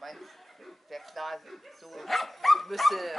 Mein, der Klar so müsste